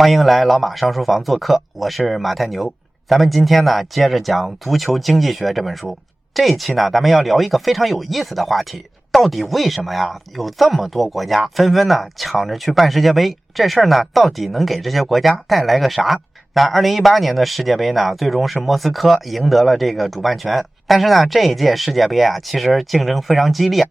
欢迎来老马上书房做客，我是马太牛。咱们今天呢，接着讲《足球经济学》这本书。这一期呢，咱们要聊一个非常有意思的话题：到底为什么呀，有这么多国家纷纷呢抢着去办世界杯？这事儿呢，到底能给这些国家带来个啥？那二零一八年的世界杯呢，最终是莫斯科赢得了这个主办权。但是呢，这一届世界杯啊，其实竞争非常激烈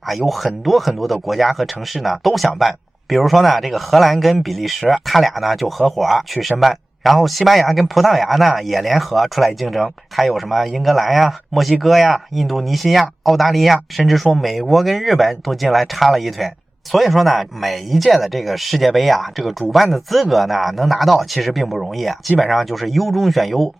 啊，有很多很多的国家和城市呢都想办。比如说呢，这个荷兰跟比利时，他俩呢就合伙去申办，然后西班牙跟葡萄牙呢也联合出来竞争，还有什么英格兰呀、墨西哥呀、印度尼西亚、澳大利亚，甚至说美国跟日本都进来插了一腿。所以说呢，每一届的这个世界杯啊，这个主办的资格呢，能拿到其实并不容易啊，基本上就是优中选优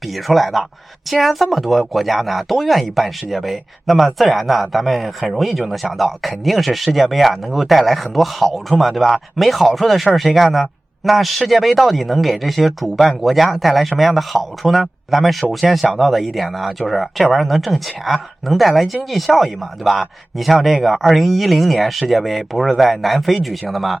比出来的。既然这么多国家呢都愿意办世界杯，那么自然呢，咱们很容易就能想到，肯定是世界杯啊能够带来很多好处嘛，对吧？没好处的事儿谁干呢？那世界杯到底能给这些主办国家带来什么样的好处呢？咱们首先想到的一点呢，就是这玩意儿能挣钱，能带来经济效益嘛，对吧？你像这个二零一零年世界杯不是在南非举行的吗？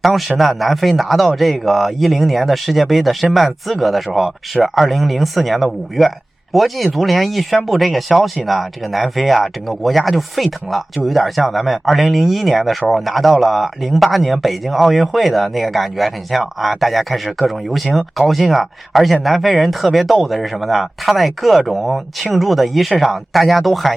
当时呢，南非拿到这个一零年的世界杯的申办资格的时候是二零零四年的五月。国际足联一宣布这个消息呢，这个南非啊，整个国家就沸腾了，就有点像咱们二零零一年的时候拿到了零八年北京奥运会的那个感觉很像啊，大家开始各种游行，高兴啊！而且南非人特别逗的是什么呢？他在各种庆祝的仪式上，大家都喊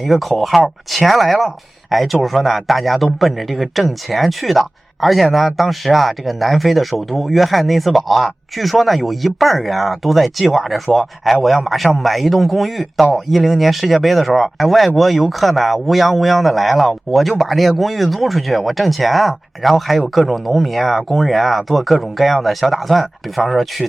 一个口号：“钱来了！”哎，就是说呢，大家都奔着这个挣钱去的。而且呢，当时啊，这个南非的首都约翰内斯堡啊，据说呢，有一半人啊都在计划着说，哎，我要马上买一栋公寓，到一零年世界杯的时候，哎，外国游客呢乌泱乌泱的来了，我就把这个公寓租出去，我挣钱啊。然后还有各种农民啊、工人啊，做各种各样的小打算，比方说去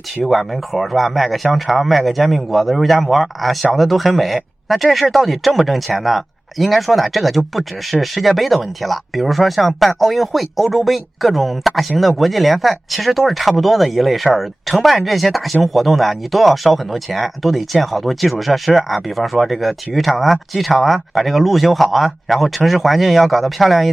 体育馆门口是吧，卖个香肠，卖个煎饼果子、肉夹馍啊，想的都很美。那这事儿到底挣不挣钱呢？应该说呢，这个就不只是世界杯的问题了。比如说像办奥运会、欧洲杯各种大型的国际联赛，其实都是差不多的一类事儿。承办这些大型活动呢，你都要烧很多钱，都得建好多基础设施啊。比方说这个体育场啊、机场啊，把这个路修好啊，然后城市环境要搞得漂亮一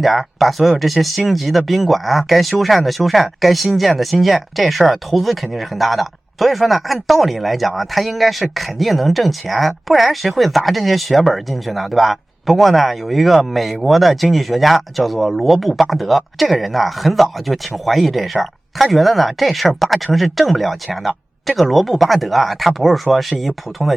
点，把所有这些星级的宾馆啊，该修缮的修缮，该新建的新建，这事儿投资肯定是很大的。所以说呢，按道理来讲啊，它应该是肯定能挣钱，不然谁会砸这些血本进去呢？对吧？不过呢，有一个美国的经济学家叫做罗布巴德，这个人呢很早就挺怀疑这事儿，他觉得呢这事儿八成是挣不了钱的。这个罗布巴德啊，他不是说是一普通的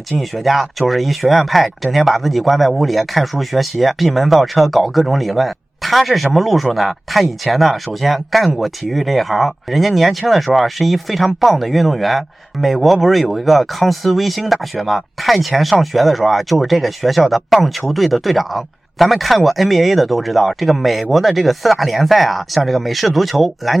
经济学家，就是一学院派，整天把自己关在屋里看书学习，闭门造车，搞各种理论。他是什么路数呢？他以前呢，首先干过体育这一行，人家年轻的时候啊，是一非常棒的运动员。美国不是有一个康斯威星大学吗？他以前上学的时候啊，就是这个学校的棒球队的队长。咱们看过 NBA 的都知道，这个美国的这个四大联赛啊，像这个美式足球、篮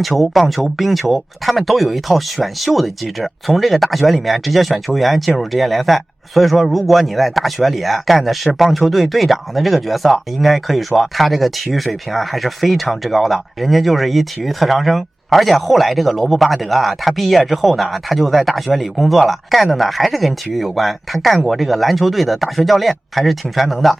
球、棒球、冰球，他们都有一套选秀的机制，从这个大学里面直接选球员进入职业联赛。所以说，如果你在大学里干的是棒球队队长的这个角色，应该可以说他这个体育水平啊还是非常之高的，人家就是一体育特长生。而且后来这个罗布巴德啊，他毕业之后呢，他就在大学里工作了，干的呢还是跟体育有关。他干过这个篮球队的大学教练，还是挺全能的。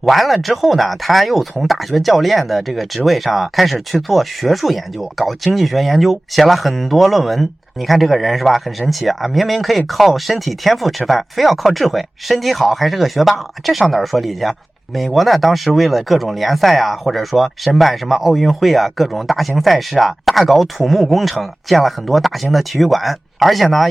完了之后呢，他又从大学教练的这个职位上开始去做学术研究，搞经济学研究，写了很多论文。你看这个人是吧，很神奇啊！明明可以靠身体天赋吃饭，非要靠智慧。身体好还是个学霸，这上哪儿说理去？美国呢，当时为了各种联赛啊，或者说申办什么奥运会啊，各种大型赛事啊，大搞土木工程，建了很多大型的体育馆。而且呢，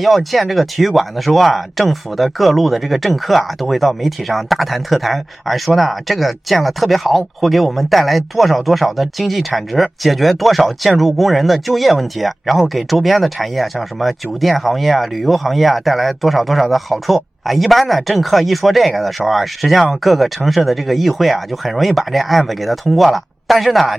要建这个体育馆的时候啊，政府的各路的这个政客啊，都会到媒体上大谈特谈，啊，说呢这个建了特别好，会给我们带来多少多少的经济产值，解决多少建筑工人的就业问题，然后给周边的产业，像什么酒店行业啊、旅游行业啊，带来多少多少的好处。啊，一般呢，政客一说这个的时候啊，实际上各个城市的这个议会啊，就很容易把这案子给他通过了。但是呢，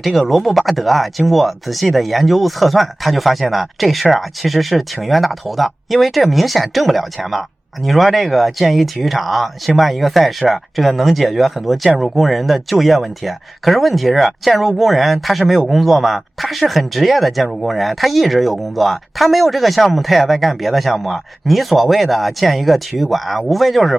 这个罗布巴德啊，经过仔细的研究测算，他就发现呢，这事儿啊，其实是挺冤大头的，因为这明显挣不了钱嘛。你说这个建一体育场，兴办一个赛事，这个能解决很多建筑工人的就业问题。可是问题是，建筑工人他是没有工作吗？他是很职业的建筑工人，他一直有工作。他没有这个项目，他也在干别的项目。你所谓的建一个体育馆，无非就是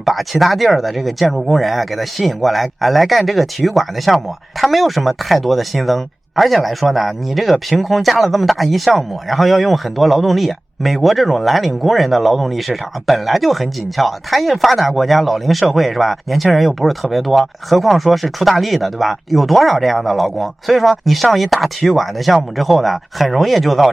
把其他地儿的这个建筑工人啊给他吸引过来啊，来干这个体育馆的项目。他没有什么太多的新增。而且来说呢，你这个凭空加了这么大一项目，然后要用很多劳动力。美国这种蓝领工人的劳动力市场本来就很紧俏，它一发达国家，老龄社会是吧？年轻人又不是特别多，何况说是出大力的，对吧？有多少这样的劳工？所以说你上一大体育馆的项目之后呢，很容易就造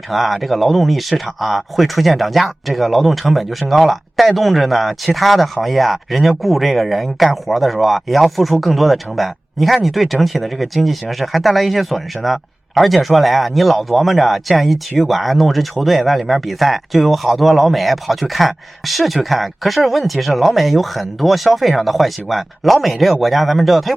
成啊，这个劳动力市场啊会出现涨价，这个劳动成本就升高了，带动着呢其他的行业啊，人家雇这个人干活的时候啊，也要付出更多的成本。你看你对整体的这个经济形势还带来一些损失呢。而且说来啊，你老琢磨着建一体育馆，弄支球队在里面比赛，就有好多老美跑去看，是去看。可是问题是，老美有很多消费上的坏习惯。老美这个国家，咱们知道，他又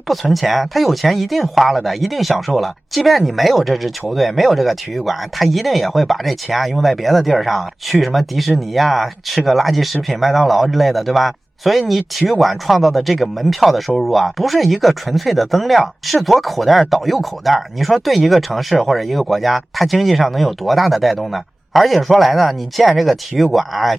不存钱，他有钱一定花了的，一定享受了。即便你没有这支球队，没有这个体育馆，他一定也会把这钱用在别的地儿上，去什么迪士尼呀，吃个垃圾食品、麦当劳之类的，对吧？所以你体育馆创造的这个门票的收入啊，不是一个纯粹的增量，是左口袋倒右口袋。你说对一个城市或者一个国家，它经济上能有多大的带动呢？而且说来呢，你建这个体育馆，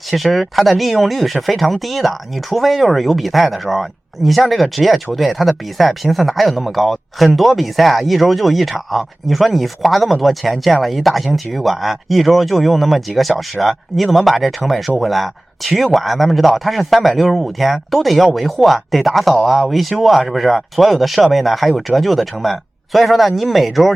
其实它的利用率是非常低的。你除非就是有比赛的时候，你像这个职业球队，他的比赛频次哪有那么高？很多比赛啊，一周就一场。你说你花这么多钱建了一大型体育馆，一周就用那么几个小时，你怎么把这成本收回来？体育馆，咱们知道它是三百六十五天都得要维护啊，得打扫啊，维修啊，是不是？所有的设备呢，还有折旧的成本。所以说呢，你每周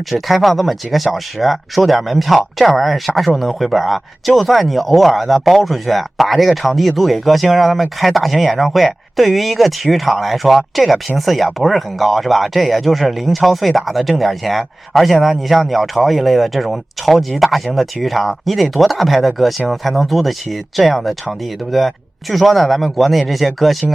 只开放这么几个小时，收点门票，这玩意儿啥时候能回本啊？就算你偶尔的包出去，把这个场地租给歌星，让他们开大型演唱会，对于一个体育场来说，这个频次也不是很高，是吧？这也就是零敲碎打的挣点钱。而且呢，你像鸟巢一类的这种超级大型的体育场，你得多大牌的歌星才能租得起这样的场地，对不对？据说呢，咱们国内这些歌星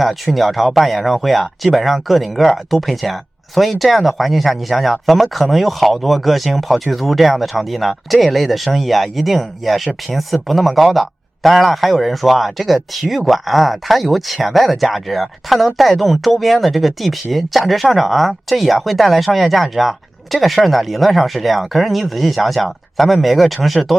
啊，去鸟巢办演唱会啊，基本上个顶个都赔钱。所以这样的环境下，你想想，怎么可能有好多歌星跑去租这样的场地呢？这一类的生意啊，一定也是频次不那么高的。当然了，还有人说啊，这个体育馆啊，它有潜在的价值，它能带动周边的这个地皮价值上涨啊，这也会带来商业价值啊。这个事儿呢，理论上是这样，可是你仔细想想，咱们每个城市都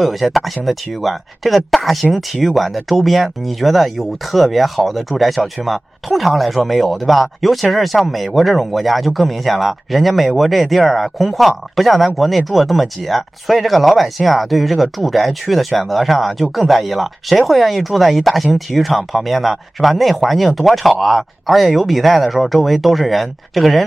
有一些大型的体育馆，这个大型体育馆的周边，你觉得有特别好的住宅小区吗？通常来说没有，对吧？尤其是像美国这种国家就更明显了，人家美国这地儿啊空旷，不像咱国内住的这么挤，所以这个老百姓啊对于这个住宅区的选择上啊就更在意了。谁会愿意住在一大型体育场旁边呢？是吧？那环境多吵啊！而且有比赛的时候，周围都是人，这个人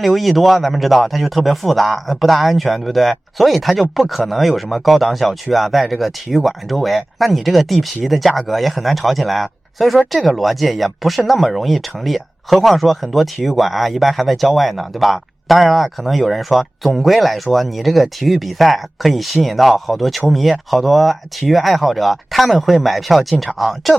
流一多，咱们知道它就特别复杂，不大安全，对不对？所以它就不可能有什么高档小区啊在这个体育馆周围，那你这个地皮的价格也很难炒起来啊。所以说这个逻辑也不是那么容易成立，何况说很多体育馆啊，一般还在郊外呢，对吧？当然了，可能有人说，总归来说，你这个体育比赛可以吸引到好多球迷、好多体育爱好者，他们会买票进场，这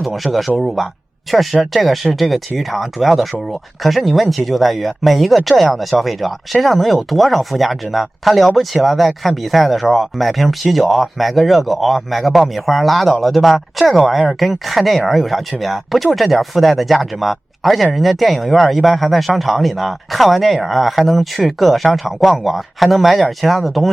总是个收入吧？确实，这个是这个体育场主要的收入。可是你问题就在于，每一个这样的消费者身上能有多少附加值呢？他了不起了，在看比赛的时候买瓶啤酒，买个热狗，买个爆米花，拉倒了，对吧？这个玩意儿跟看电影有啥区别？不就这点附带的价值吗？而且人家电影院一般还在商场里呢，看完电影啊，还能去各个商场逛逛，还能买点其他的东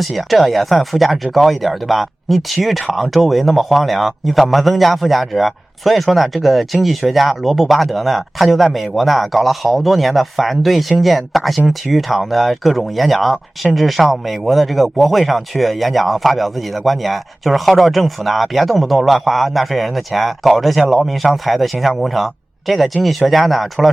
西，这也算附加值高一点，对吧？你体育场周围那么荒凉，你怎么增加附加值？所以说呢，这个经济学家罗布巴德呢，他就在美国呢搞了好多年的反对兴建大型体育场的各种演讲，甚至上美国的这个国会上去演讲，发表自己的观点，就是号召政府呢别动不动乱花纳税人的钱，搞这些劳民伤财的形象工程。这个经济学家呢，除了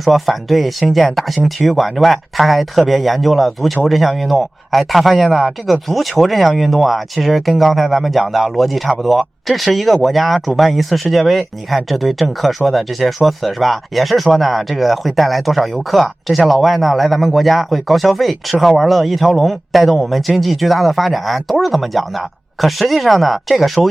说反对兴建大型体育馆之外，他还特别研究了足球这项运动。哎，他发现呢，这个足球这项运动啊，其实跟刚才咱们讲的逻辑差不多。支持一个国家主办一次世界杯，你看这对政客说的这些说辞是吧？也是说呢，这个会带来多少游客？这些老外呢来咱们国家会高消费，吃喝玩乐一条龙，带动我们经济巨大的发展，都是这么讲的。可实际上呢，这个收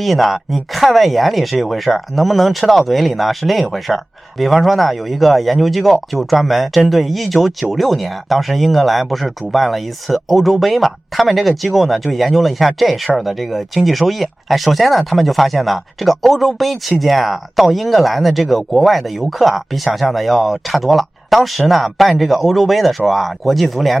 益呢，你看在眼里是一回事儿，能不能吃到嘴里呢，是另一回事儿。比方说呢，有一个研究机构就专门针对1996年，当时英格兰不是主办了一次欧洲杯嘛，他们这个机构呢就研究了一下这事儿的这个经济收益。哎，首先呢，他们就发现呢，这个欧洲杯期间啊，到英格兰的这个国外的游客啊，比想象的要差多了。当时呢，办这个欧洲杯的时候啊，国际足联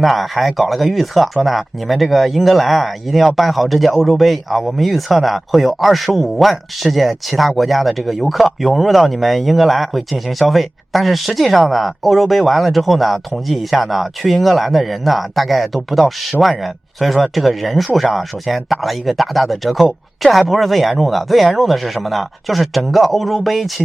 呢还搞了个预测，说呢，你们这个英格兰啊，一定要办好这届欧洲杯啊。我们预测呢，会有二十五万世界其他国家的这个游客涌入到你们英格兰，会进行消费。但是实际上呢，欧洲杯完了之后呢，统计一下呢，去英格兰的人呢，大概都不到十万人。所以说这个人数上首先打了一个大大的折扣。这还不是最严重的，最严重的是什么呢？就是整个欧洲杯期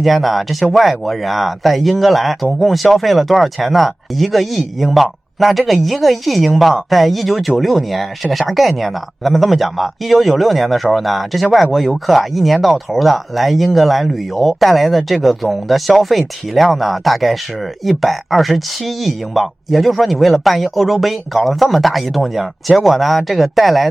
间呢，这些外国人啊，在英格兰总共消费了多少钱呢？一个亿英镑。那这个一个亿英镑，在一九九六年是个啥概念呢？咱们这么讲吧，一九九六年的时候呢，这些外国游客啊，一年到头的来英格兰旅游，带来的这个总的消费体量呢，大概是一百二十七亿英镑。也就是说，你为了办一欧洲杯，搞了这么大一动静，结果呢，这个带来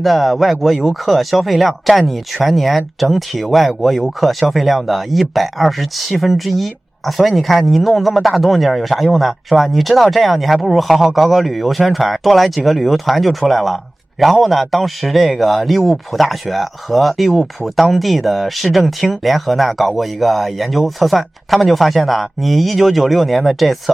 的外国游客消费量占你全年整体外国游客消费量的一百二十七分之一。啊，所以你看，你弄这么大动静有啥用呢？是吧？你知道这样，你还不如好好搞搞旅游宣传，多来几个旅游团就出来了。然后呢，当时这个利物浦大学和利物浦当地的市政厅联合呢，搞过一个研究测算，他们就发现呢，你一九九六年的这次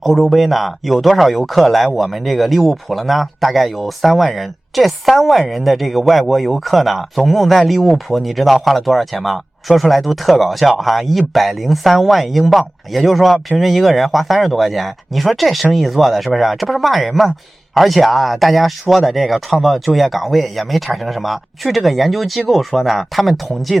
欧洲杯呢，有多少游客来我们这个利物浦了呢？大概有三万人。这三万人的这个外国游客呢，总共在利物浦，你知道花了多少钱吗？说出来都特搞笑哈，一百零三万英镑，也就是说平均一个人花三十多块钱。你说这生意做的是不是？这不是骂人吗？而且啊，大家说的这个创造就业岗位也没产生什么。据这个研究机构说呢，他们统计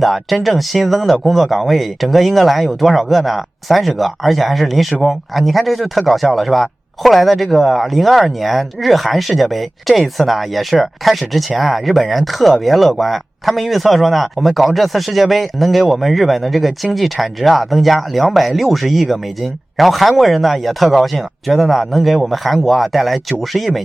的真正新增的工作岗位，整个英格兰有多少个呢？三十个，而且还是临时工啊！你看这就特搞笑了，是吧？后来的这个零二年日韩世界杯，这一次呢也是开始之前啊，日本人特别乐观。他们预测说呢，我们搞这次世界杯能给我们日本的这个经济产值啊增加两百六十亿个美金。然后韩国人呢也特高兴，觉得呢能给我们韩国啊带来九十亿美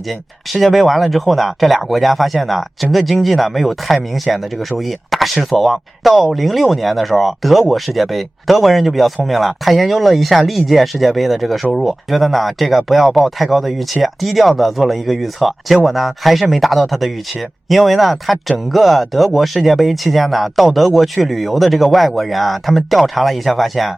金。世界杯完了之后呢，这俩国家发现呢，整个经济呢没有太明显的这个收益，大失所望。到零六年的时候，德国世界杯，德国人就比较聪明了，他研究了一下历届世界杯的这个收入，觉得呢这个不要抱太高的预期，低调的做了一个预测，结果呢还是没达到他的预期。因为呢，他整个德国世界杯期间呢，到德国去旅游的这个外国人啊，他们调查了一下，发现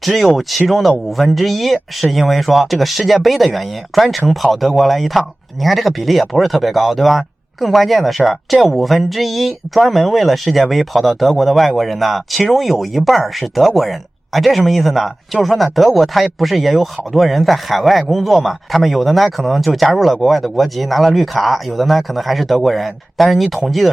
只有其中的五分之一是因为说这个世界杯的原因专程跑德国来一趟。你看这个比例也不是特别高，对吧？更关键的是，这五分之一专门为了世界杯跑到德国的外国人呢，其中有一半是德国人。啊，这什么意思呢？就是说呢，德国它不是也有好多人在海外工作嘛？他们有的呢可能就加入了国外的国籍，拿了绿卡；有的呢可能还是德国人。但是你统计的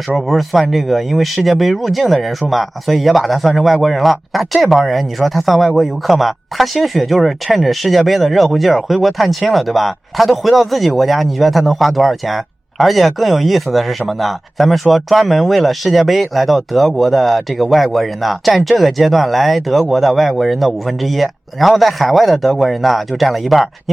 时候不是算这个因为世界杯入境的人数嘛？所以也把它算成外国人了。那这帮人，你说他算外国游客吗？他兴许就是趁着世界杯的热乎劲儿回国探亲了，对吧？他都回到自己国家，你觉得他能花多少钱？而且更有意思的是什么呢？咱们说专门为了世界杯来到德国的这个外国人呢，占这个阶段来德国的外国人的五分之一，然后在海外的德国人呢就占了一半。你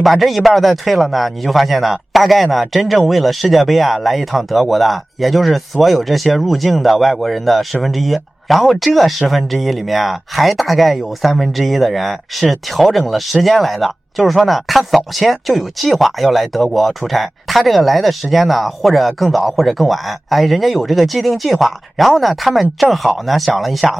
把这一半再退了呢，你就发现呢，大概呢真正为了世界杯啊来一趟德国的，也就是所有这些入境的外国人的十分之一。然后这十分之一里面啊，还大概有三分之一的人是调整了时间来的。就是说呢，他早先就有计划要来德国出差，他这个来的时间呢，或者更早，或者更晚，哎，人家有这个既定计划。然后呢，他们正好呢想了一下，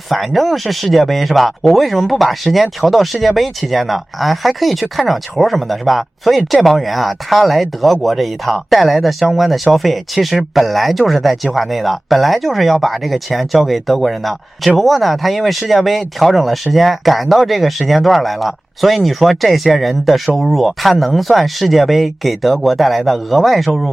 反正是世界杯是吧？我为什么不把时间调到世界杯期间呢？哎，还可以去看场球什么的，是吧？所以这帮人啊，他来德国这一趟带来的相关的消费，其实本来就是在计划内的，本来就是要把这个钱交给德国人的。只不过呢，他因为世界杯调整了时间，赶到这个时间段来了。所以你说这些人的收入，他能算世界杯给德国带来的额外收入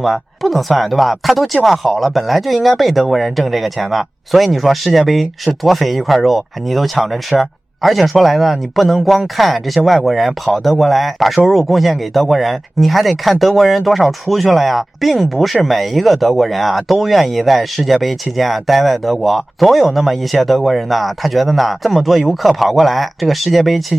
吗？不能算，对吧？他都计划好了，本来就应该被德国人挣这个钱的。所以你说世界杯是多肥一块肉，你都抢着吃。而且说来呢，你不能光看这些外国人跑德国来把收入贡献给德国人，你还得看德国人多少出去了呀。并不是每一个德国人啊都愿意在世界杯期间啊待在德国，总有那么一些德国人呢，他觉得呢这么多游客跑过来，这个世界杯期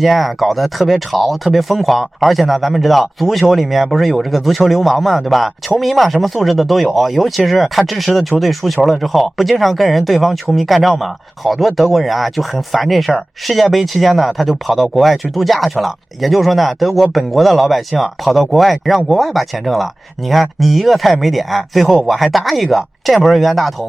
间啊搞得特别吵，特别疯狂。而且呢，咱们知道足球里面不是有这个足球流氓嘛，对吧？球迷嘛，什么素质的都有，尤其是他支持的球队输球了之后，不经常跟人对方球迷干仗嘛？好多德国人啊就很烦这事儿。世界杯期间呢，他就跑到国外去度假去了。也就是说呢，德国本国的老百姓跑到国外，让国外把钱挣了。你看，你一个菜没点，最后我还搭一个，这不是冤大头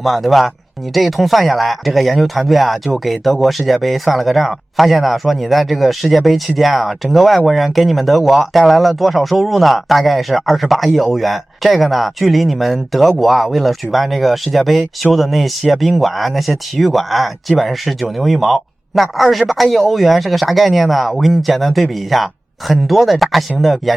吗？对吧？你这一通算下来，这个研究团队啊，就给德国世界杯算了个账，发现呢，说你在这个世界杯期间啊，整个外国人给你们德国带来了多少收入呢？大概是二十八亿欧元。这个呢，距离你们德国啊，为了举办这个世界杯修的那些宾馆、那些体育馆，基本上是九牛一毛。那二十八亿欧元是个啥概念呢？我给你简单对比一下，很多的大型的演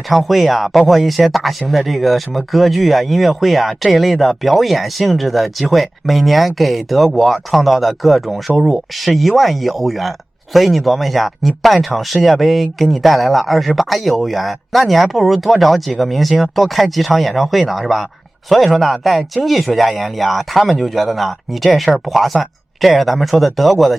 唱会啊，包括一些大型的这个什么歌剧啊、音乐会啊这一类的表演性质的机会，每年给德国创造的各种收入是一万亿欧元。所以你琢磨一下，你办场世界杯给你带来了二十八亿欧元，那你还不如多找几个明星，多开几场演唱会呢，是吧？所以说呢，在经济学家眼里啊，他们就觉得呢，你这事儿不划算。这也是咱们说的德国的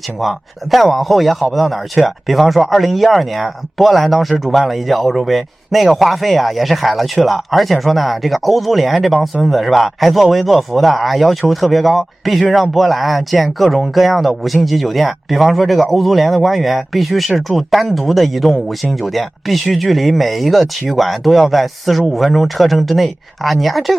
情况，再往后也好不到哪儿去。比方说，二零一二年，波兰当时主办了一届欧洲杯。那个花费啊，也是海了去了。而且说呢，这个欧足联这帮孙子是吧，还作威作福的啊，要求特别高，必须让波兰建各种各样的五星级酒店。比方说，这个欧足联的官员必须是住单独的一栋五星酒店，必须距离每一个体育馆都要在四十五分钟车程之内啊。你按这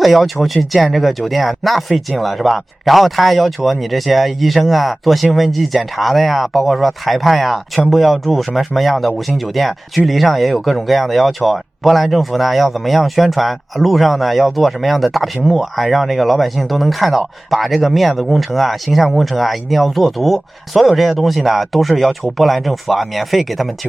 个要求去建这个酒店，那费劲了是吧？然后他还要求你这些医生啊，做兴奋剂检查的呀，包括说裁判呀，全部要住什么什么样的五星酒店，距离上也有各种各样的要求。波兰政府呢要怎么样宣传？路上呢要做什么样的大屏幕啊，让这个老百姓都能看到？把这个面子工程啊、形象工程啊一定要做足。所有这些东西呢，都是要求波兰政府啊免费给他们提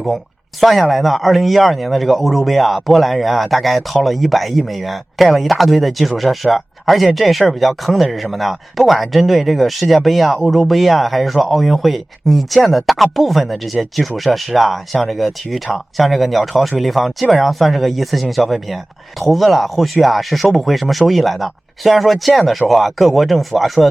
供。算下来呢，二零一二年的这个欧洲杯啊，波兰人啊大概掏了一百亿美元，盖了一大堆的基础设施。而且这事儿比较坑的是什么呢？不管针对这个世界杯啊、欧洲杯啊，还是说奥运会，你建的大部分的这些基础设施啊，像这个体育场，像这个鸟巢水立方，基本上算是个一次性消费品，投资了后续啊是收不回什么收益来的。虽然说建的时候啊，各国政府啊说的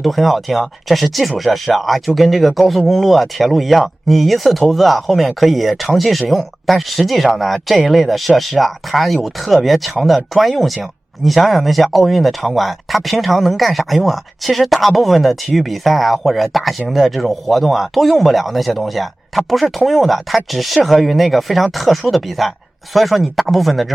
都很好听，这是基础设施啊，就跟这个高速公路啊、铁路一样，你一次投资啊，后面可以长期使用。但实际上呢，这一类的设施啊，它有特别强的专用性。你想想那些奥运的场馆，它平常能干啥用啊？其实大部分的体育比赛啊，或者大型的这种活动啊，都用不了那些东西。它不是通用的，它只适合于那个非常特殊的比赛。所以说，你大部分的这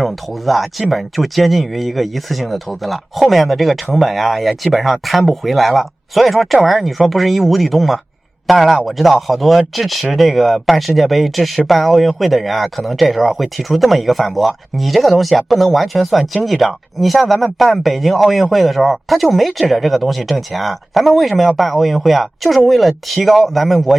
种投资啊，基本就接近于一个一次性的投资了，后面的这个成本呀，也基本上摊不回来了。所以说，这玩意儿你说不是一无底洞吗？当然了，我知道好多支持这个办世界杯、支持办奥运会的人啊，可能这时候会提出这么一个反驳：你这个东西啊，不能完全算经济账。你像咱们办北京奥运会的时候，他就没指着这个东西挣钱。咱们为什么要办奥运会啊？就是为了提高咱们国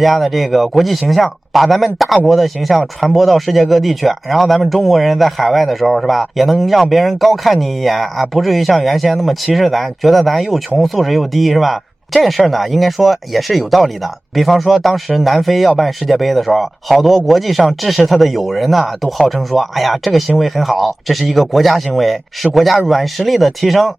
家的这个国际形象，把咱们大国的形象传播到世界各地去。然后咱们中国人在海外的时候，是吧，也能让别人高看你一眼啊，不至于像原先那么歧视咱，觉得咱又穷、素质又低，是吧？这事儿呢，应该说也是有道理的。比方说，当时南非要办世界杯的时候，好多国际上支持他的友人呢，都号称说：“哎呀，这个行为很好，这是一个国家行为，是国家软实力的提升，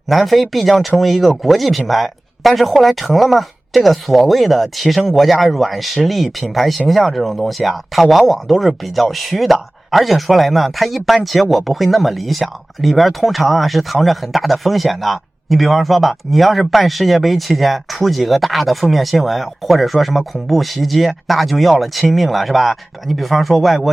南非必将成为一个国际品牌。”但是后来成了吗？这个所谓的提升国家软实力、品牌形象这种东西啊，它往往都是比较虚的，而且说来呢，它一般结果不会那么理想，里边通常啊是藏着很大的风险的。你比方说吧，你要是办世界杯期间出几个大的负面新闻，或者说什么恐怖袭击，那就要了亲命了，是吧？你比方说外国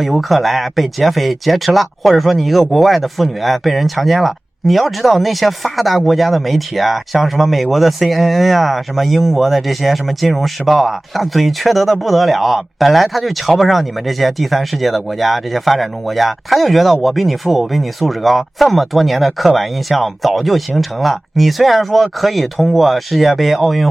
游客来被劫匪劫持了，或者说你一个国外的妇女被人强奸了。你要知道那些发达国家的媒体啊，像什么美国的 CNN 啊，什么英国的这些什么金融时报啊，那嘴缺德的不得了。本来他就瞧不上你们这些第三世界的国家，这些发展中国家，他就觉得我比你富，我比你素质高。这么多年的刻板印象早就形成了。你虽然说可以通过世界杯、奥运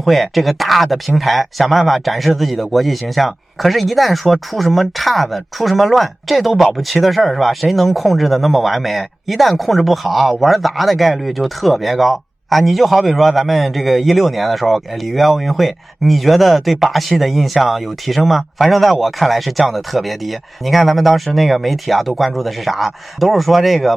会这个大的平台想办法展示自己的国际形象，可是，一旦说出什么岔子、出什么乱，这都保不齐的事儿，是吧？谁能控制的那么完美？一旦控制不好，玩砸砸的概率就特别高啊！你就好比说咱们这个一六年的时候，里约奥运会，你觉得对巴西的印象有提升吗？反正在我看来是降的特别低。你看咱们当时那个媒体啊，都关注的是啥？都是说这个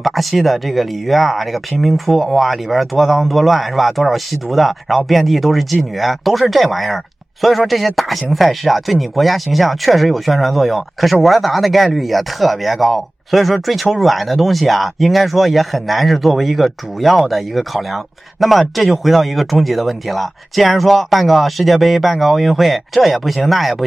巴西的这个里约啊，这个贫民窟，哇，里边多脏多乱，是吧？多少吸毒的，然后遍地都是妓女，都是这玩意儿。所以说这些大型赛事啊，对你国家形象确实有宣传作用，可是玩砸的概率也特别高。所以说，追求软的东西啊，应该说也很难是作为一个主要的一个考量。那么这就回到一个终极的问题了：既然说办个世界杯、办个奥运会，这也不行，那也不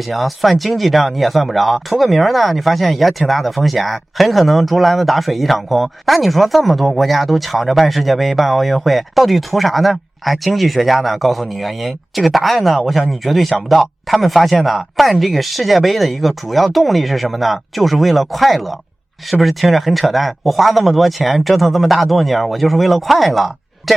行，算经济账你也算不着，图个名呢，你发现也挺大的风险，很可能竹篮子打水一场空。那你说这么多国家都抢着办世界杯、办奥运会，到底图啥呢？哎，经济学家呢告诉你原因，这个答案呢，我想你绝对想不到。他们发现呢，办这个世界杯的一个主要动力是什么呢？就是为了快乐。是不是听着很扯淡？我花这么多钱折腾这么大动静，我就是为了快乐。这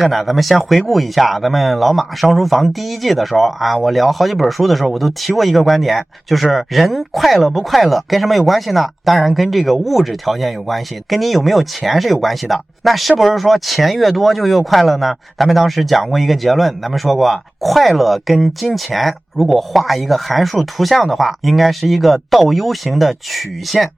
个呢，咱们先回顾一下咱们老马上书房第一季的时候啊，我聊好几本书的时候，我都提过一个观点，就是人快乐不快乐跟什么有关系呢？当然跟这个物质条件有关系，跟你有没有钱是有关系的。那是不是说钱越多就越快乐呢？咱们当时讲过一个结论，咱们说过，快乐跟金钱如果画一个函数图像的话，应该是一个倒 U 型的曲线。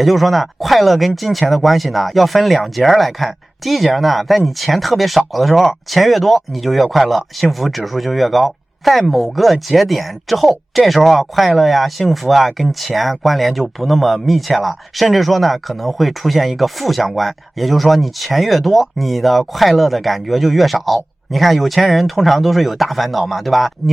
也就是说呢，快乐跟金钱的关系呢，要分两节来看。第一节呢，在你钱特别少的时候，钱越多你就越快乐，幸福指数就越高。在某个节点之后，这时候啊，快乐呀、幸福啊，跟钱关联就不那么密切了，甚至说呢，可能会出现一个负相关。也就是说，你钱越多，你的快乐的感觉就越少。你看，有钱人通常都是有大烦恼嘛，对吧？你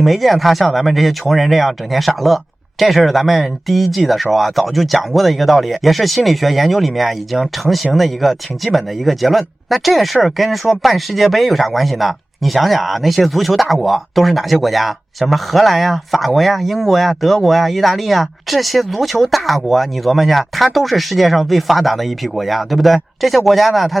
没见他像咱们这些穷人这样整天傻乐。这是咱们第一季的时候啊，早就讲过的一个道理，也是心理学研究里面已经成型的一个挺基本的一个结论。那这个事儿跟说办世界杯有啥关系呢？你想想啊，那些足球大国都是哪些国家？什么荷兰呀、法国呀、英国呀、德国呀、意大利呀，这些足球大国，你琢磨一下，它都是世界上最发达的一批国家，对不对？这些国家呢，它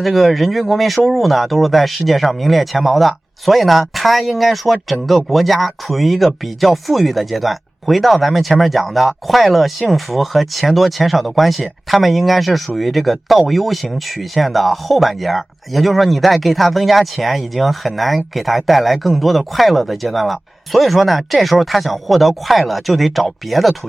这个人均国民收入呢，都是在世界上名列前茅的，所以呢，它应该说整个国家处于一个比较富裕的阶段。回到咱们前面讲的快乐、幸福和钱多钱少的关系，他们应该是属于这个倒 U 型曲线的后半截儿。也就是说，你再给他增加钱，已经很难给他带来更多的快乐的阶段了。所以说呢，这时候他想获得快乐，就得找别的途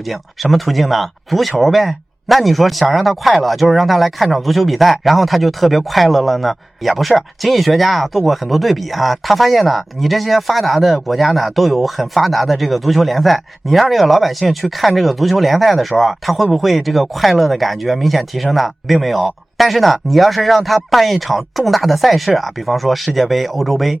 径。什么途径呢？足球呗。那你说想让他快乐，就是让他来看场足球比赛，然后他就特别快乐了呢？也不是。经济学家啊做过很多对比哈，他发现呢，你这些发达的国家呢都有很发达的这个足球联赛，你让这个老百姓去看这个足球联赛的时候，他会不会这个快乐的感觉明显提升呢？并没有。但是呢，你要是让他办一场重大的赛事啊，比方说世界杯、欧洲杯，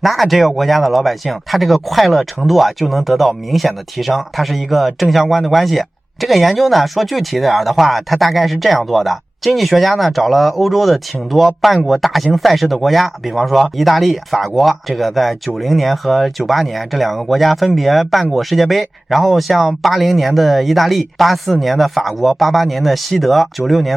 那这个国家的老百姓他这个快乐程度啊就能得到明显的提升，它是一个正相关的关系。这个研究呢，说具体点的话，它大概是这样做的：经济学家呢找了欧洲的挺多办过大型赛事的国家，比方说意大利、法国，这个在九零年和九八年这两个国家分别办过世界杯。然后像八零年的意大利、八四年的法国、八八年的西德、九六年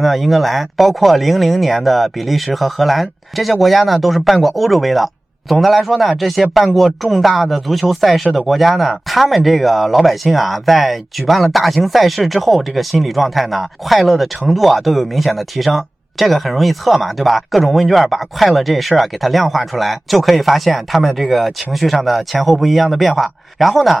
的英格兰，包括零零年的比利时和荷兰，这些国家呢都是办过欧洲杯的。总的来说呢，这些办过重大的足球赛事的国家呢，他们这个老百姓啊，在举办了大型赛事之后，这个心理状态呢，快乐的程度啊，都有明显的提升。这个很容易测嘛，对吧？各种问卷把快乐这事儿啊给它量化出来，就可以发现他们这个情绪上的前后不一样的变化。然后呢，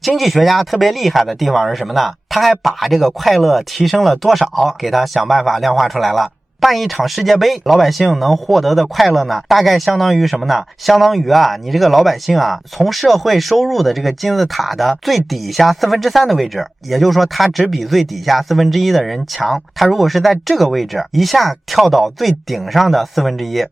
经济学家特别厉害的地方是什么呢？他还把这个快乐提升了多少，给他想办法量化出来了。办一场世界杯，老百姓能获得的快乐呢？大概相当于什么呢？相当于啊，你这个老百姓啊，从社会收入的这个金字塔的最底下四分之三的位置，也就是说，他只比最底下四分之一的人强。他如果是在这个位置一下跳到最顶上的四分之一，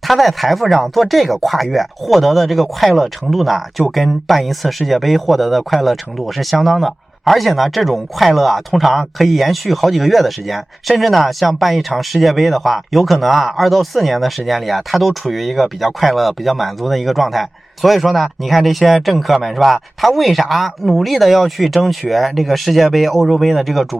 他在财富上做这个跨越，获得的这个快乐程度呢，就跟办一次世界杯获得的快乐程度是相当的。而且呢，这种快乐啊，通常可以延续好几个月的时间，甚至呢，像办一场世界杯的话，有可能啊，二到四年的时间里啊，他都处于一个比较快乐、比较满足的一个状态。所以说呢，你看这些政客们是吧？他为啥努力的要去争取这个世界杯、欧洲杯的这个主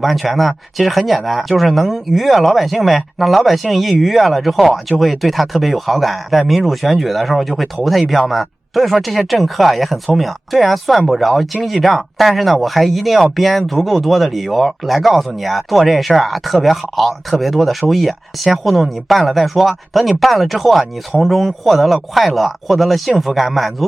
办权呢？其实很简单，就是能愉悦老百姓呗。那老百姓一愉悦了之后啊，就会对他特别有好感，在民主选举的时候就会投他一票嘛。所以说这些政客啊也很聪明，虽然算不着经济账，但是呢，我还一定要编足够多的理由来告诉你，做这事儿啊特别好，特别多的收益，先糊弄你办了再说。等你办了之后啊，你从中获得了快乐，获得了幸福感、满足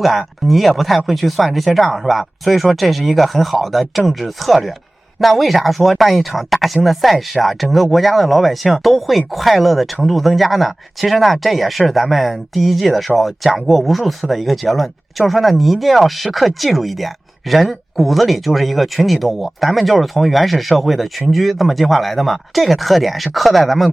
感，你也不太会去算这些账，是吧？所以说这是一个很好的政治策略。那为啥说办一场大型的赛事啊，整个国家的老百姓都会快乐的程度增加呢？其实呢，这也是咱们第一季的时候讲过无数次的一个结论，就是说呢，你一定要时刻记住一点，人骨子里就是一个群体动物，咱们就是从原始社会的群居这么进化来的嘛，这个特点是刻在咱们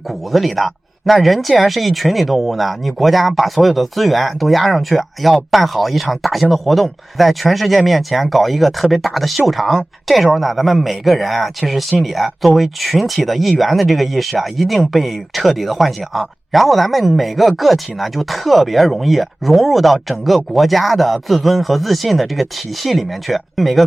骨子里的。那人既然是一群体动物呢，你国家把所有的资源都压上去，要办好一场大型的活动，在全世界面前搞一个特别大的秀场。这时候呢，咱们每个人啊，其实心里作为群体的一员的这个意识啊，一定被彻底的唤醒。然后咱们每个个体呢，就特别容易融入到整个国家的自尊和自信的这个体系里面去。每个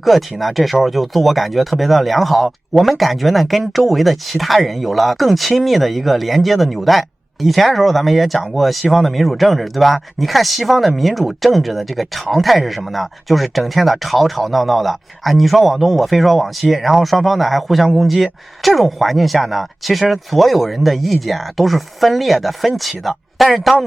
个体呢，这时候就自我感觉特别的良好。我们感觉呢，跟周围的其他人有了更亲密的一个连接的纽带。以前的时候，咱们也讲过西方的民主政治，对吧？你看西方的民主政治的这个常态是什么呢？就是整天的吵吵闹闹的啊，你说往东，我非说往西，然后双方呢还互相攻击。这种环境下呢，其实所有人的意见都是分裂的、分歧的。但是当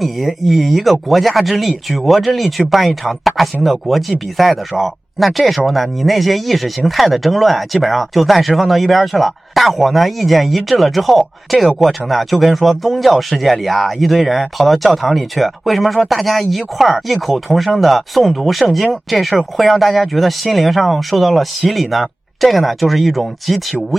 你以一个国家之力、举国之力去办一场大型的国际比赛的时候，那这时候呢，你那些意识形态的争论啊，基本上就暂时放到一边去了。大伙呢意见一致了之后，这个过程呢，就跟说宗教世界里啊，一堆人跑到教堂里去，为什么说大家一块儿异口同声的诵读圣经，这事会让大家觉得心灵上受到了洗礼呢？这个呢，就是一种集体无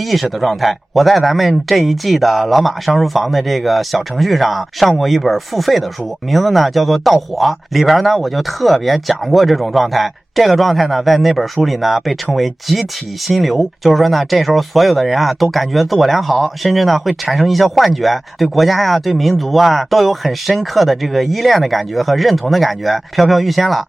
意识的状态。我在咱们这一季的老马上书房的这个小程序上上过一本付费的书，名字呢叫做《盗火》，里边呢我就特别讲过这种状态。这个状态呢，在那本书里呢被称为集体心流，就是说呢，这时候所有的人啊都感觉自我良好，甚至呢会产生一些幻觉，对国家呀、对民族啊都有很深刻的这个依恋的感觉和认同的感觉，飘飘欲仙了。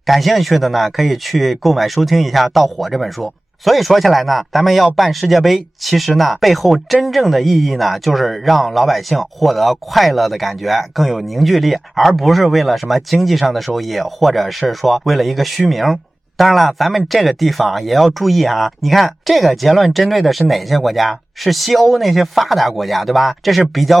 感兴趣的呢，可以去购买收听一下《盗火》这本书。所以说起来呢，咱们要办世界杯，其实呢背后真正的意义呢，就是让老百姓获得快乐的感觉，更有凝聚力，而不是为了什么经济上的收益，或者是说为了一个虚名。当然了，咱们这个地方也要注意啊。你看这个结论针对的是哪些国家？是西欧那些发达国家，对吧？这是比较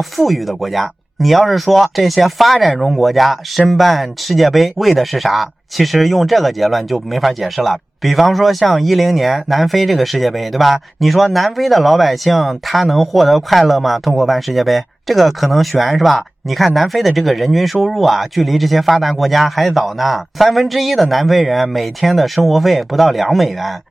富裕的国家。你要是说这些发展中国家申办世界杯为的是啥？其实用这个结论就没法解释了。比方说像一零年南非这个世界杯，对吧？你说南非的老百姓他能获得快乐吗？通过办世界杯，这个可能悬是吧？你看南非的这个人均收入啊，距离这些发达国家还早呢。三分之一的南非人每天的生活费不到两美元，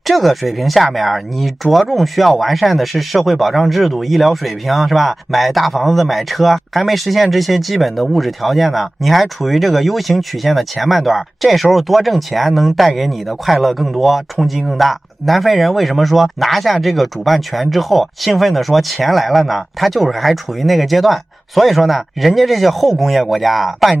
这个水平下面，你着重需要完善的是社会保障制度、医疗水平，是吧？买大房子、买车，还没实现这些基本的物质条件呢，你还处于这个 U 型曲线的前半段，这时候多挣钱能带给你的快乐更多，冲击更大。南非人为什么说拿下这个主办权之后兴奋的说钱来了呢？他就是还处于那个阶段。所以说呢，人家这些后工业国家啊，办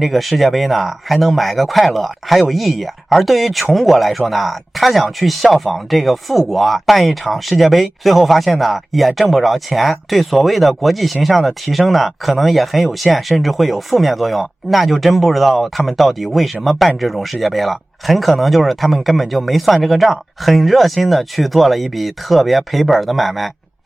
这个世界杯呢，还能买个快乐，还有意义。而对于穷国来说呢，他想去效仿这个富国办一场世界杯，最后发现呢，也挣不着钱，对所谓的国际形象的提升呢，可能也很有限，甚至会有负面作用。那就真不知道他们到底为什么办这种世界杯了。很可能就是他们根本就没算这个账，很热心的去做了一笔特别赔本的买卖。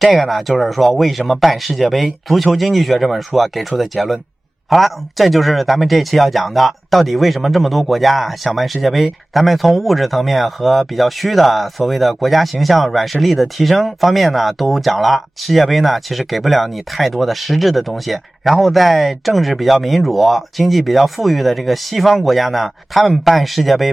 这个呢，就是说为什么办世界杯？足球经济学这本书啊给出的结论。好了，这就是咱们这期要讲的，到底为什么这么多国家啊想办世界杯？咱们从物质层面和比较虚的所谓的国家形象、软实力的提升方面呢，都讲了。世界杯呢，其实给不了你太多的实质的东西。然后在政治比较民主、经济比较富裕的这个西方国家呢，他们办世界杯、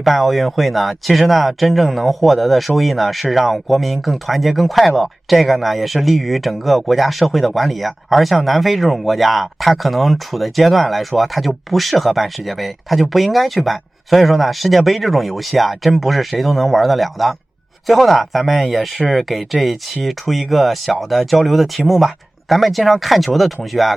办奥运会呢，其实呢，真正能获得的收益呢，是让国民更团结、更快乐。这个呢，也是利于整个国家社会的管理。而像南非这种国家啊，它可能处的阶阶段来说，它就不适合办世界杯，它就不应该去办。所以说呢，世界杯这种游戏啊，真不是谁都能玩得了的。最后呢，咱们也是给这一期出一个小的交流的题目吧。咱们经常看球的同学啊，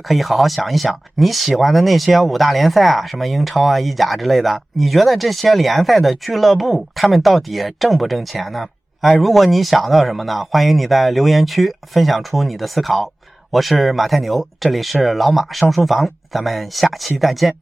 可以好好想一想，你喜欢的那些五大联赛啊，什么英超啊、意甲之类的，你觉得这些联赛的俱乐部他们到底挣不挣钱呢？哎，如果你想到什么呢，欢迎你在留言区分享出你的思考。我是马太牛，这里是老马上书房，咱们下期再见。